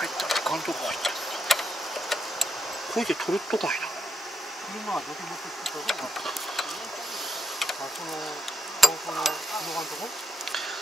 入った監督入った。こいで取るとこないな。車はどこ持ってきたぞあその高校の広場のとこ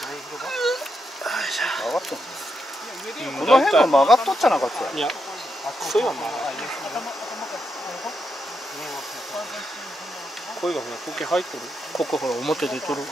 何広場曲がっとんねこの辺も曲がっとっちゃなかったいやそういうのも声がほら苔入っとるここほら表出とるわ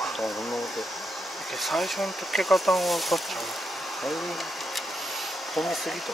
最初の溶け方が分かっちゃう込みすぎと。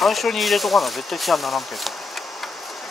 最初に入れとかな絶対キャンならんけど。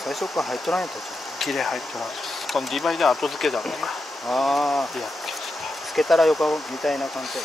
最初から入っとらんやったじ綺麗入っとらんこのディバイで後付けだとかゃんああつけたらよかみたいな感じ。で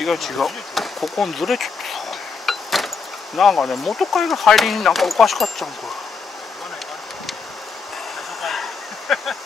違う違う。ここにずれちゃってさなんかね元貝が入りになんかおかしかっちゃうんこれ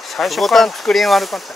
最初から。作りん悪かった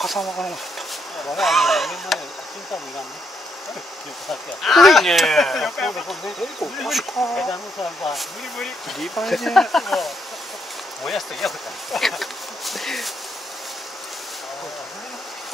高さわからなか。った古い燃やすと嫌だった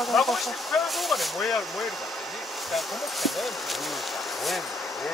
これは方がね燃える燃えるからねだからこの人燃える燃えんもんね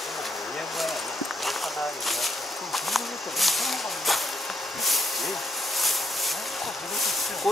でも家小屋やね燃やさないよこ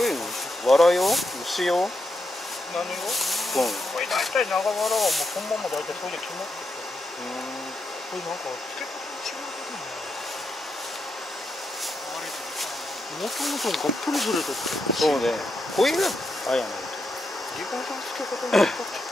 ういうの？藁用牛用うん。何をこれ大体長原はもうその？まま大体それで決まっててこれなんか付け方も違うことになるもともとがっぷりずれとってそうねこういうの？あれやないディバイの？付け方も分かっちゃう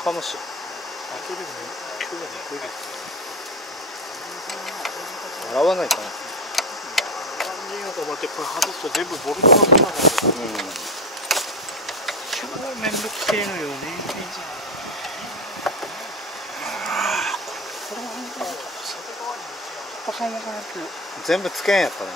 とかもし後でも今日はねこれで洗わないかな。何人か待ってこれ外すと全部ボルトが全部つけんやったね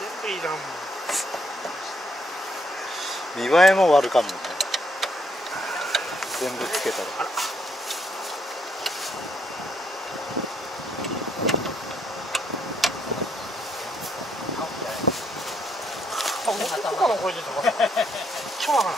全部いら。んもん見栄えも悪かもね。全部つけたらあ、もうちょっとからこれでとか超わからん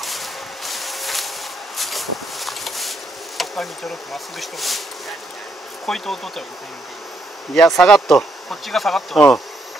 他にちょろっとまっすぐしとるこいと取ったよここにいや下がっと。こっちが下がってるう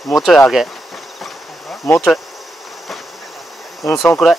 ん。もうちょい上げ。もうちょい。うんそのくらい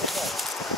あ。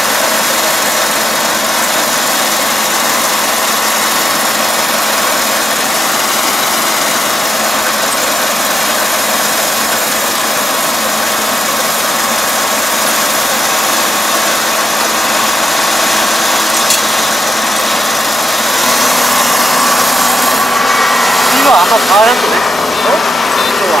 はあ変わらんとね？今日は。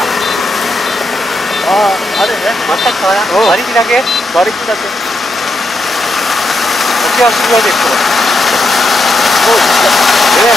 あああれね。全く変わらん。うん。馬力だけ？馬力だけ。起きはするわけですよ。そうですね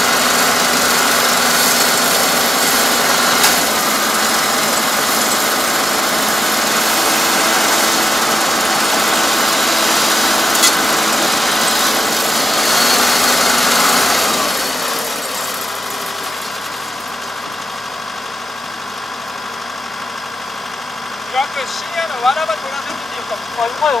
岩君深夜のわらば取らせてっていうかあ今よ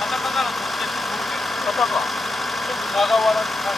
カタカナの取ってって取ってカタカちょっと長わらになる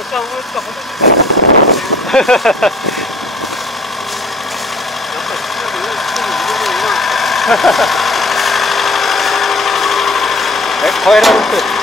おいお茶上とかほんとにえ変えられて